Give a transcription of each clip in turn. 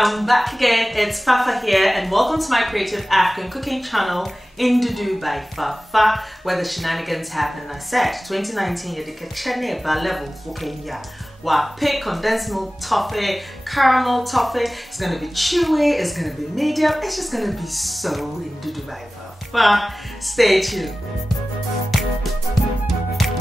I'm back again. It's Fafa here, and welcome to my creative African cooking channel, Ndudu by Fafa, where the shenanigans happen. I said 2019 yedika chene ba level cooking ya. Wa pick condensed milk toffee, caramel toffee. It's gonna be chewy, it's gonna be medium, it's just gonna be so Ndudu by Fafa. Stay tuned.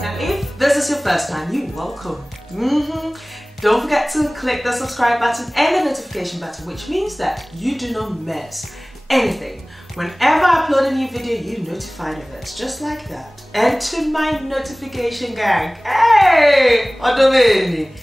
Now, if this is your first time, you welcome. Mm -hmm. Don't forget to click the subscribe button and the notification button, which means that you do not miss anything. Whenever I upload a new video, you're notified of it, just like that. And to my notification gang, hey, Odomeni,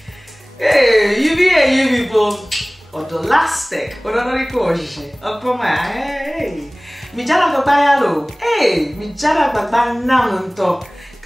hey, you be a you people, Odolastic, Odonoricoshi, Opoma, hey, Mijana Babayalo, hey, Mijana Babanamunto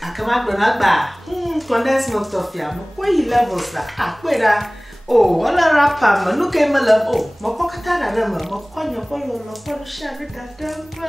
akamagbemagba hmm, condensed milk tofia mokweyi levels la akpera o ọlọra pa mọ nuke mẹlẹ o mọkọ kata dada mọ mọkọ nyọkọ lọlọ kọlu ṣẹri dada mọ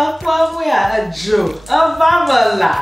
ọpọ wíà àjò ọba mọla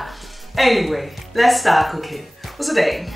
anyway let's start cooking. What's the day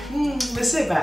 mesiba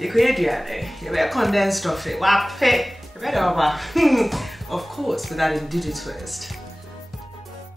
yẹkọ yẹ duane yẹbẹ condensed tofia wàá pẹ yẹbẹ dẹ ọba hmm, of course without a duty twist.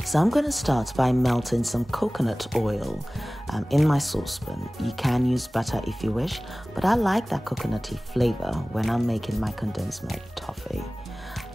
So I'm going to start by melting some coconut oil um, in my saucepan. You can use butter if you wish, but I like that coconutty flavor when I'm making my condensed milk toffee.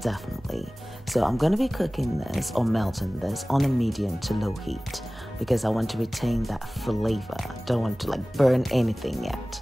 Definitely. So I'm going to be cooking this or melting this on a medium to low heat because I want to retain that flavor. I don't want to like burn anything yet.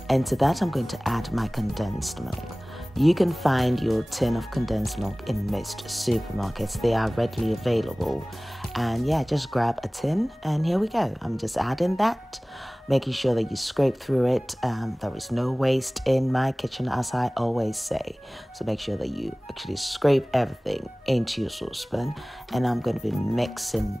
And to that I'm going to add my condensed milk. You can find your tin of condensed milk in most supermarkets. They are readily available. And yeah, just grab a tin and here we go. I'm just adding that, making sure that you scrape through it. Um, there is no waste in my kitchen, as I always say. So make sure that you actually scrape everything into your saucepan. And I'm going to be mixing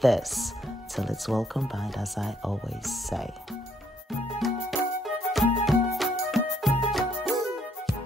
this till it's well combined, as I always say.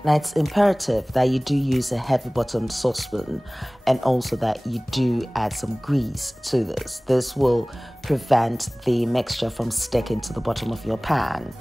Now, it's imperative that you do use a heavy bottomed saucepan and also that you do add some grease to this. This will prevent the mixture from sticking to the bottom of your pan.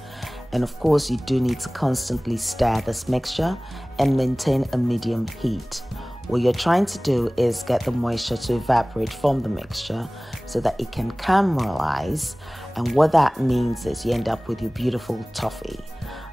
And of course, you do need to constantly stir this mixture and maintain a medium heat. What you're trying to do is get the moisture to evaporate from the mixture so that it can caramelize. And what that means is you end up with your beautiful toffee.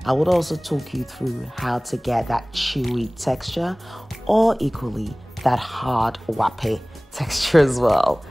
I would also talk you through how to get that chewy texture or equally that hard wape texture as well.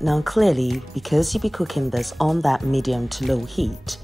Now clearly, because you'll be cooking this on that medium to low heat,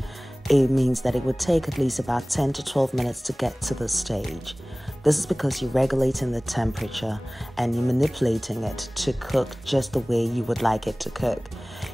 it means that it would take at least about 10 to 12 minutes to get to this stage. This is because you're regulating the temperature and you're manipulating it to cook just the way you would like it to cook.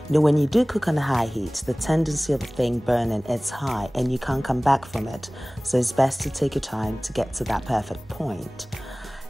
You know, when you do cook on a high heat, the tendency of the thing burning is high and you can't come back from it. So it's best to take your time to get to that perfect point.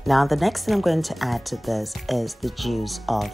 Now, the next thing I'm going to add to this is the juice of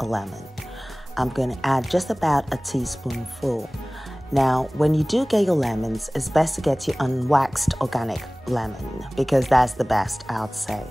a lemon. I'm going to add just about a teaspoonful. Now, when you do get your lemons, it's best to get your unwaxed organic lemon because that's the best, I would say.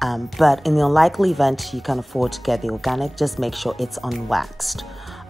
Um, but in the unlikely event you can afford to get the organic, just make sure it's unwaxed.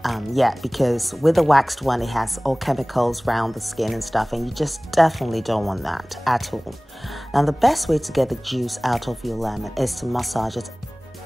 Um, yeah, because with the waxed one, it has all chemicals around the skin and stuff, and you just definitely don't want that at all. Now, the best way to get the juice out of your lemon is to massage it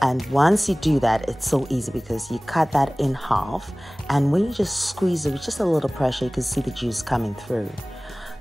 and once you do that, it's so easy because you cut that in half. And when you just squeeze it with just a little pressure, you can see the juice coming through.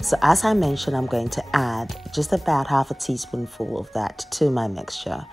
So as I mentioned, I'm going to add just about half a teaspoonful of that to my mixture.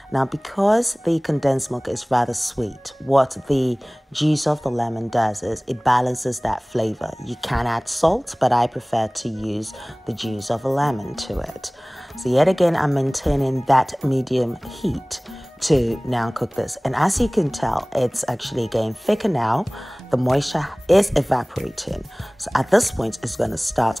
Now, because the condensed milk is rather sweet, what the juice of the lemon does is it balances that flavor. You can add salt, but I prefer to use the juice of a lemon to it. So yet again, I'm maintaining that medium heat to now cook this. And as you can tell, it's actually getting thicker now. The moisture is evaporating. So at this point, it's going to start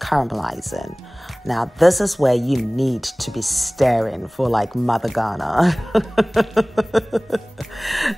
caramelizing. Now, this is where you need to be staring for like Mother Ghana.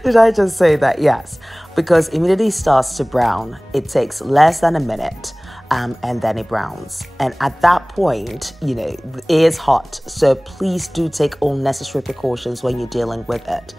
Did I just say that? Yes. Because immediately starts to brown. It takes less than a minute um, and then it browns. And at that point, you know, it is hot. So please do take all necessary precautions when you're dealing with it.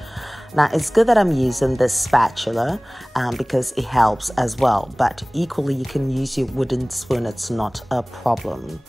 Now it's good that I'm using this spatula um, because it helps as well, but equally you can use your wooden spoon, it's not a problem.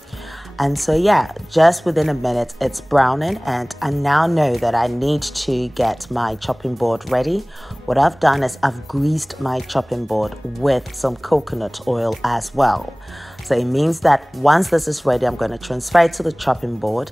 And so, yeah, just within a minute, it's browning, and I now know that I need to get my chopping board ready. What I've done is I've greased my chopping board with some coconut oil as well. So it means that once this is ready, I'm going to transfer it to the chopping board,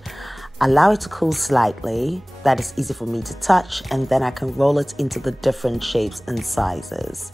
allow it to cool slightly, that is easy for me to touch, and then I can roll it into the different shapes and sizes.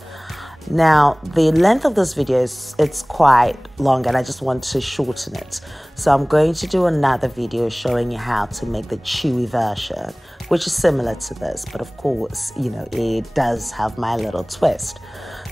Now, the length of this video is it's quite long and I just want to shorten it. So I'm going to do another video showing you how to make the chewy version, which is similar to this, but of course, you know, it does have my little twist.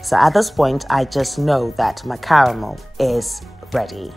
So at this point, I just know that my caramel is ready.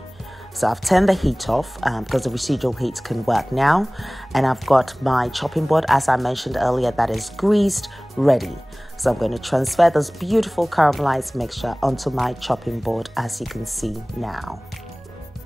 So I've turned the heat off um, because the residual heat can work now. And I've got my chopping board, as I mentioned earlier, that is greased, ready. So I'm going to transfer this beautiful caramelized mixture onto my chopping board, as you can see now.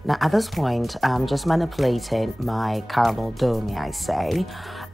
Now at this point, I'm just manipulating my caramel dough, may I say.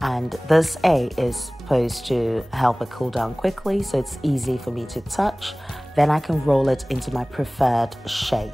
And this A is supposed to help it cool down quickly so it's easy for me to touch. Then I can roll it into my preferred shape.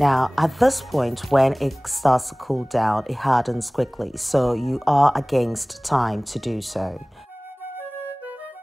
Now, at this point, when it starts to cool down, it hardens quickly, so you are against time to do so.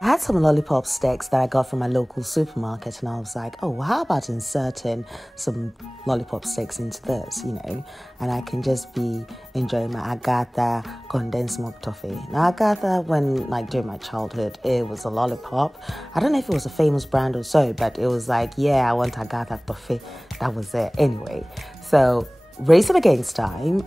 I had some lollipop sticks that I got from my local supermarket, and I was like, oh, how about inserting some lollipop sticks into this, you know? And I can just be enjoying my Agatha condensed milk toffee. Now, Agatha, when like during my childhood, it was a lollipop. I don't know if it was a famous brand or so, but it was like, yeah, I want Agatha toffee. That was it. Anyway, so racing against time,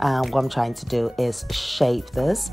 uh, what I'm trying to do is shape this.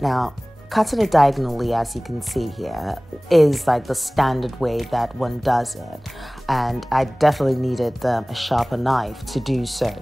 Now, cutting it diagonally as you can see here is like the standard way that one does it. And I definitely needed um, a sharper knife to do so.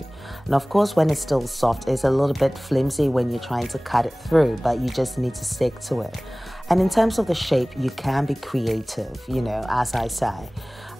And of course when it's still soft it's a little bit flimsy when you're trying to cut it through but you just need to stick to it. And in terms of the shape you can be creative you know as I say.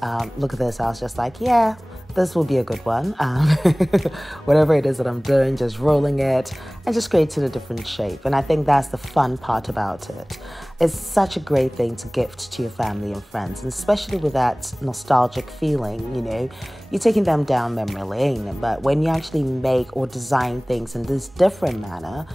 Um, look at this I was just like yeah this will be a good one. Um, whatever it is that I'm doing, just rolling it and just creating a different shape. And I think that's the fun part about it. It's such a great thing to gift to your family and friends, and especially with that nostalgic feeling, you know, you're taking them down memory lane. But when you actually make or design things in this different manner,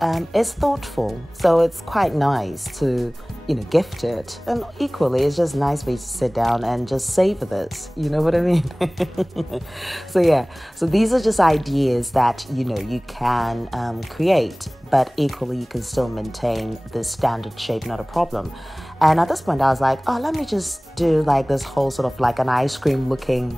um, it's thoughtful. So it's quite nice to, you know, gift it. And equally, it's just nice for you to sit down and just savor this. You know what I mean? so yeah, so these are just ideas that, you know, you can um, create, but equally you can still maintain the standard shape, not a problem. And at this point, I was like, oh, let me just do like this whole sort of like an ice cream looking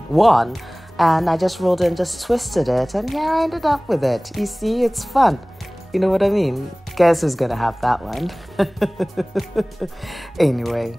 one. And I just rolled it and just twisted it. And yeah, I ended up with it. You see, it's fun. You know what I mean? Guess who's gonna have that one? anyway.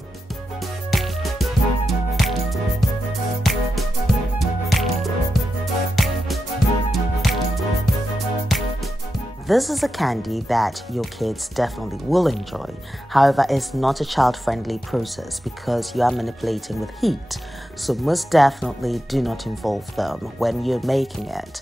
This is a candy that your kids definitely will enjoy. However, it's not a child friendly process because you are manipulating with heat. So, most definitely do not involve them when you're making it.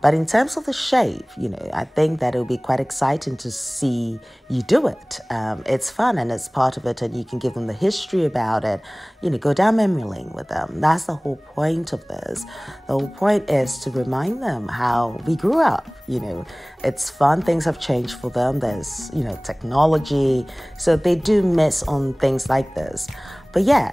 But in terms of the shape, you know, I think that it'll be quite exciting to see you do it. Um, it's fun and it's part of it, and you can give them the history about it. You know, go down memory lane with them. That's the whole point of this. The whole point is to remind them how we grew up. You know, it's fun. Things have changed for them. There's, you know, technology. So they do miss on things like this. But yeah,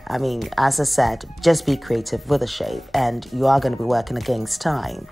I mean, as I said, just be creative with the shape, and you are going to be working against time.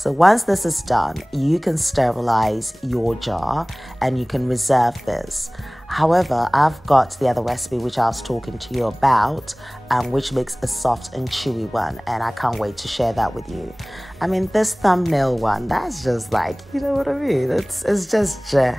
So once this is done, you can sterilize your jar and you can reserve this. However, I've got the other recipe which I was talking to you about, um, which makes a soft and chewy one, and I can't wait to share that with you. I mean, this thumbnail one, that's just like, you know what I mean? It's it's just. Uh,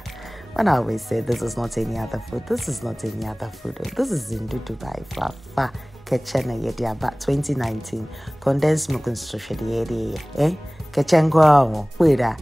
when I always say this is not any other food, this is not any other food. This is Ndudu by Fafa Kitchen Yediaba 2019 condensed milk and social eh kechengo ahụ kpera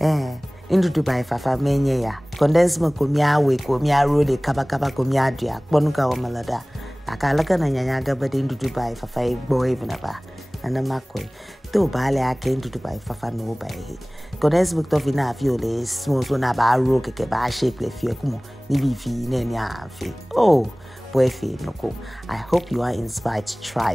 ee eh, ndudu by fafa menye ya. Condensed milk omia we komia rode kaba kaba komia dua kpọnụ ka ọmalada akalaka na nyanya gabade ndudu by fafa e igbo ibina ba. Anamakwe to baale yake ndudu by fafa na ba. ihe condensed milk tofi na afi ole smooth na ba aro keke ba shape le fie kumo. Níbi ìfi náà ní àáfin. oh. Boyfriend noko i hope you are inspired to try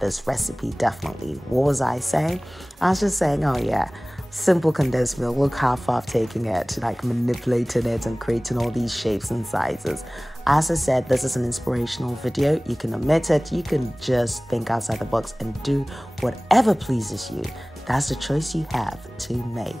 this recipe definitely what was i saying i was just saying oh yeah simple condensed milk. Look how far I've taken it, like manipulating it and creating all these shapes and sizes. As I said, this is an inspirational video. You can omit it, you can just think outside the box and do whatever pleases you. That's the choice you have to make.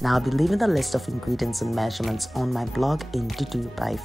Now, I'll be leaving the list of ingredients and measurements on my blog Ndudu by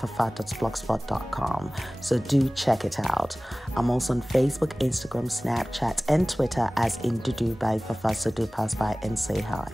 so do check it out. I'm also on Facebook, Instagram, Snapchat, and Twitter as Ndudu by fafa, so do pass by and say hi.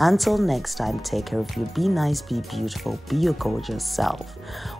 Until next time, take care of you. Be nice, be beautiful, be your gorgeous self.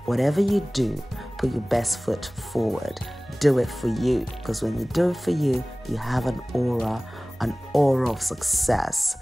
Whatever you do, put your best foot forward. Do it for you, because when you do it for you, you have an aura an aura of success.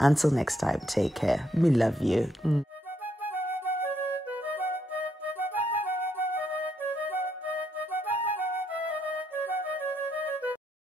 Until next time, take care. We love you.